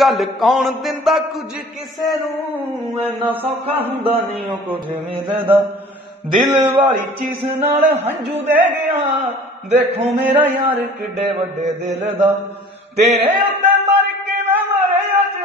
ਗੱਲ ਕੌਣ ਦਿੰਦਾ ਕੁਝ ਕਿਸੇ ਨੂੰ? ਐਨਾ ਸੌਖਾ ਹੁੰਦਾ ਨਹੀਂ ਉਹ ਕੁਝ ਮਿਲਦਾ ਦਿਲ ਵਾਲੀ ਚੀਜ਼ ਨਾਲ ਹੰਝੂ ਦੇ ਗਿਆ। ਦੇਖੋ ਮੇਰਾ ਯਾਰ ਕਿੱਡੇ ਵੱਡੇ ਦਿਲ ਦਾ। ਤੇਰੇ ਉੱਤੇ ਮਰ ਕੇ ਮੈਂ ਮਰੇ ਅੱਜ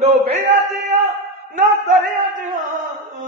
ਡੋਬੇ ਅੱਜ ਨਾ ਕਰੇ ਅੱਜ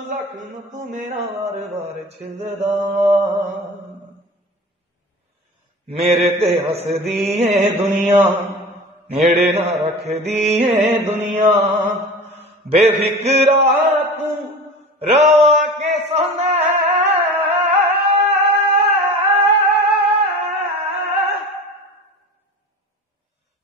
ਜ਼ਖਮ ਤੂੰ ਮੇਰਾ ਵਾਰ ਵਾਰ ਛਿੰਦਦਾ ਮੇਰੇ ਤੇ ਹੱਸਦੀ ਏ ਦੁਨੀਆ। ਨੇੜੇ ਨਾ ਰੱਖਦੀ ਏ ਦੁਨੀਆ। ਬੇਫਿਕਰਾ ਤੂੰ ਰਵਾ ਕੇ ਸੋਨਾ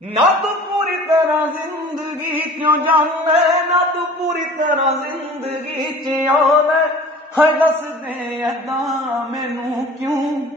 ਨਾ ਤੂੰ ਪੂਰੀ ਤਰ੍ਹਾਂ ਜ਼ਿੰਦਗੀ ਕਿਉਂ ਜਾਣੇ ਨਾ ਤੂੰ ਪੂਰੀ ਤਰ੍ਹਾਂ ਜ਼ਿੰਦਗੀ ਚ ਆਉਣਾ ਹੈ। ਦੱਸ ਦੇ ਐਦਾਂ ਮੈਨੂੰ ਕਿਉਂ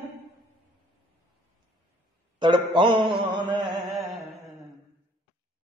ਤੜਪਾਉਣਾ